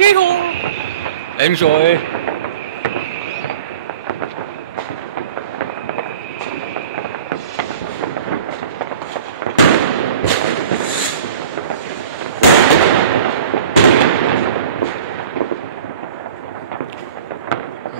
Juhu. Enjoy.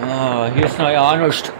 Ah, hier ist noch ja nichts.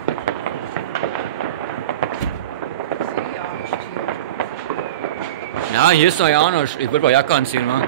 Ja, hier ist noch ja nichts. Ich würde mal Jacke anziehen, wa?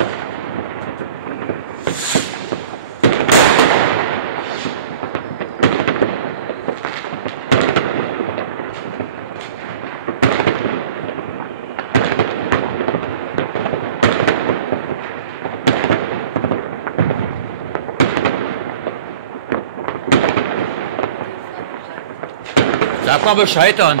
Sag mal Bescheid dann.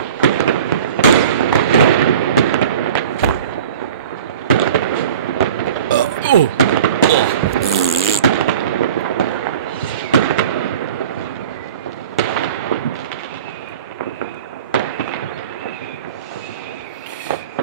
Oh. Oh.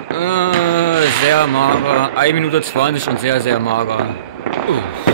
Äh, sehr mager. 1 Minute 20 und sehr, sehr mager. Uh.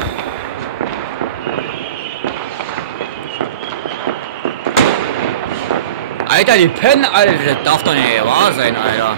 Alter, die pennen, Alter. Das darf doch nicht wahr sein, Alter.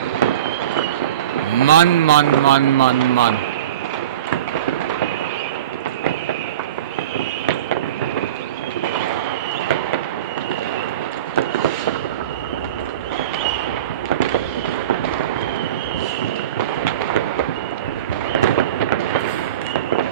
Mann, Mann, Mann, Mann, Mann.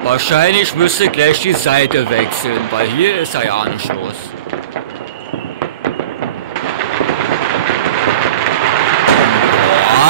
Wahrscheinlich müsste gleich die Seite wechseln, weil hier ist ja nicht los.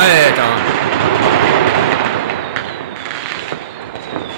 Alter.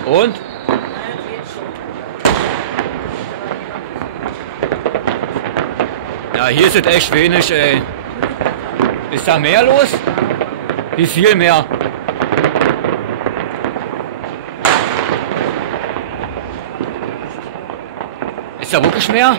Und? Ja, hier ist es echt wenig, ey. Ist da mehr los? Wie viel mehr? Ist da wirklich mehr?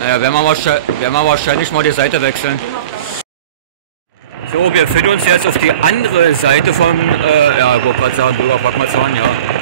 Naja, werden wir, wahrscheinlich, werden wir wahrscheinlich mal die Seite wechseln. So, wir finden uns jetzt auf die andere Seite von, äh, ja, gerade sagen, Bürgerparkmazan, ja.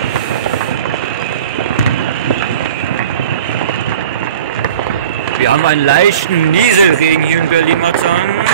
Wir haben einen leichten Nieselregen hier in Berlin-Marzahn.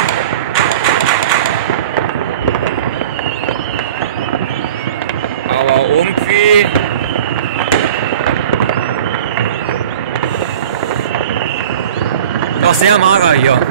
Aber irgendwie Noch sehr mager hier.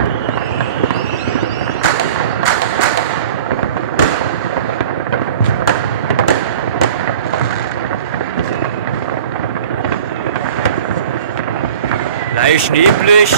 Leicht neblig.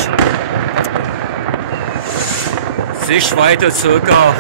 Sichtweite circa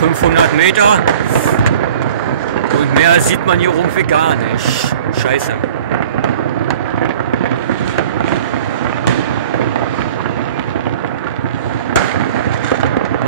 500 Meter. Und mehr sieht man hier irgendwie gar nicht. Scheiße.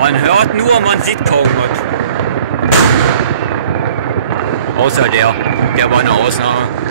Man hört nur, man sieht kaum was. Außer der. Der war eine Ausnahme.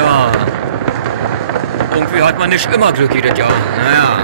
Tja. Irgendwie hat man nicht immer Glück jedes Jahr. Naja.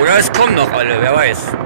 Oder es kommen noch alle, wer weiß.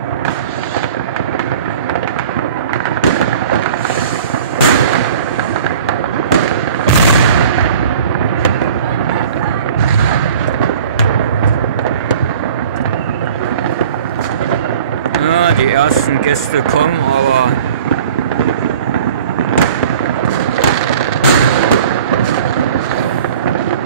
Ja, die ersten Gäste kommen, aber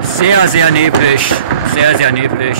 sehr, sehr neblig. Sehr, sehr neblig.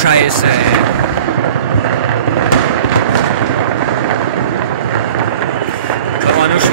Scheiße, ey. Kann man nicht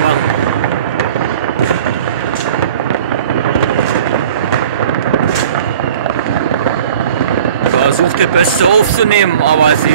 Versucht das Beste aufzunehmen, aber sieht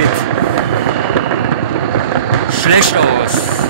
schlecht aus.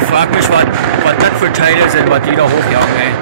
Ich frag mich, was, was das für Teile sind, was die da hochjagen, ey.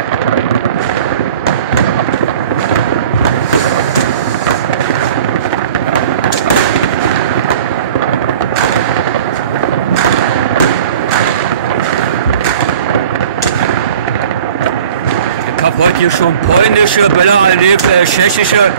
Ich hab heute hier schon polnische erlebt, äh, tschechische.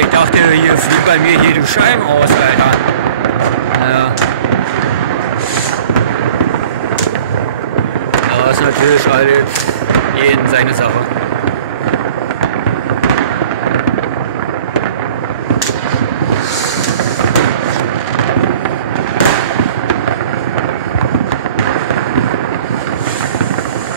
Ich dachte, hier fliegt bei mir jede Scheiben aus, Alter. Ja. Aber ist natürlich alles jeden seine Sache.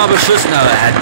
glaube Schussnarre hat.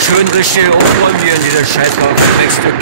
Schön richtig aufräumen hier in diese scheiß Stück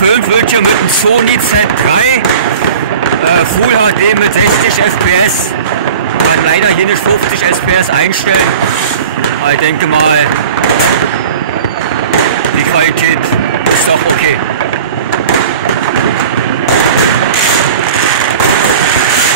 wird Föhnbrötchen mit dem Sony Z3 äh, Full HD mit 60 FPS. Kann leider hier nicht 50 FPS einstellen. Aber ich denke mal, die Qualität ist doch okay.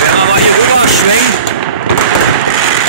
Wenn wir mal hier rüber schwenken,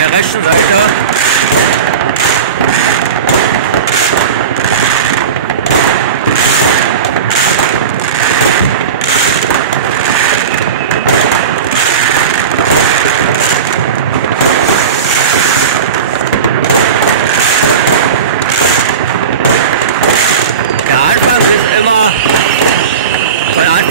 der rechten Seite,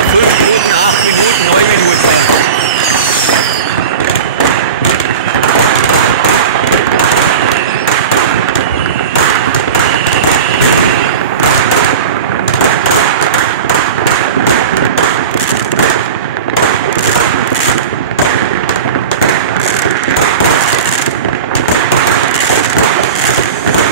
off.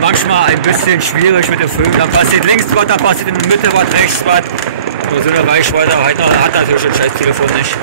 manchmal ein bisschen schwierig mit dem Film. Da passiert links was, da passiert in der Mitte was, rechts was. Nur so eine Reichweite hat natürlich das scheiß Telefon nicht.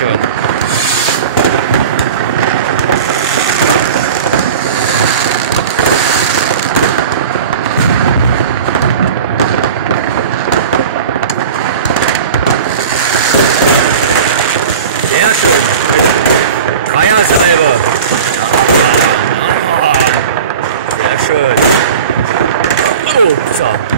should.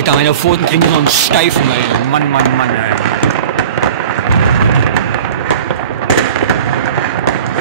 Alter, meine Pfoten kriegen so einen Steifen, ey. Mann, Mann, Mann, ey.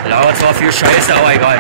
Lauert zwar viel Scheiße, aber egal.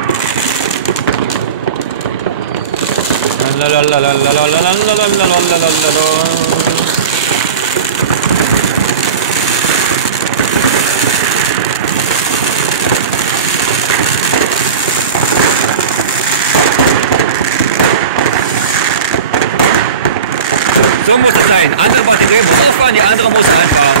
So muss es sein. Andere Batterie muss auffahren, die andere muss reinfahren.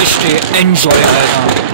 Richtig Enjoy, Alter.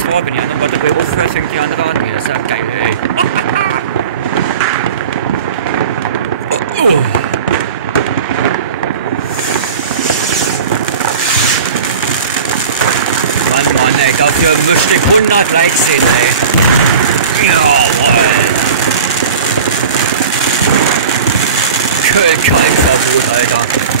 来一张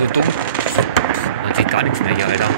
so dumm. Man sieht gar nichts mehr hier, Alter.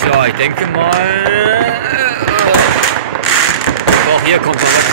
Tja, ich denke mal... Äh, doch, hier kommt was.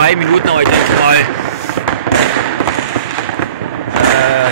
Zwei Minuten, aber ich denke mal, äh,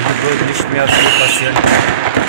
hier würde nicht mehr viel passieren.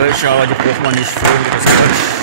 Welche, aber die braucht man nicht filmen, das Quatsch.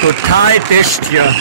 Total dicht hier.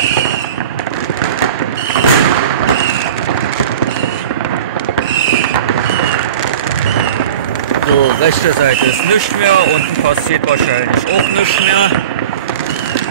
So, rechte Seite ist nichts mehr, unten passiert wahrscheinlich auch nichts mehr.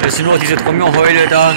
Das sind nur diese Trümmerheule da.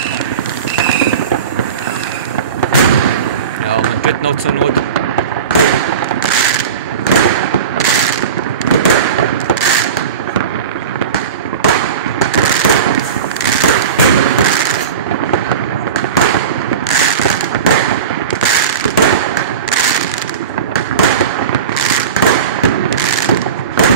nuts and odd.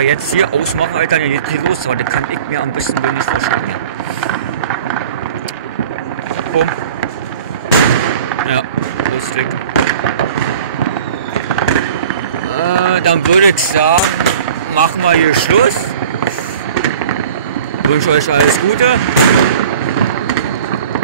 Die jetzt hier ausmachen, Alter, geht hier los. Das kann ich mir am besten wohl nicht vorstellen. Bumm. Ja, lustig. Äh, dann würde ich sagen, machen wir hier Schluss. Ich wünsche euch alles Gute.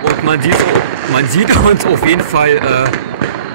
Und man sieht, man sieht uns auf jeden Fall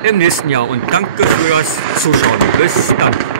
äh, im nächsten Jahr. Und danke fürs Zuschauen. Bis dann.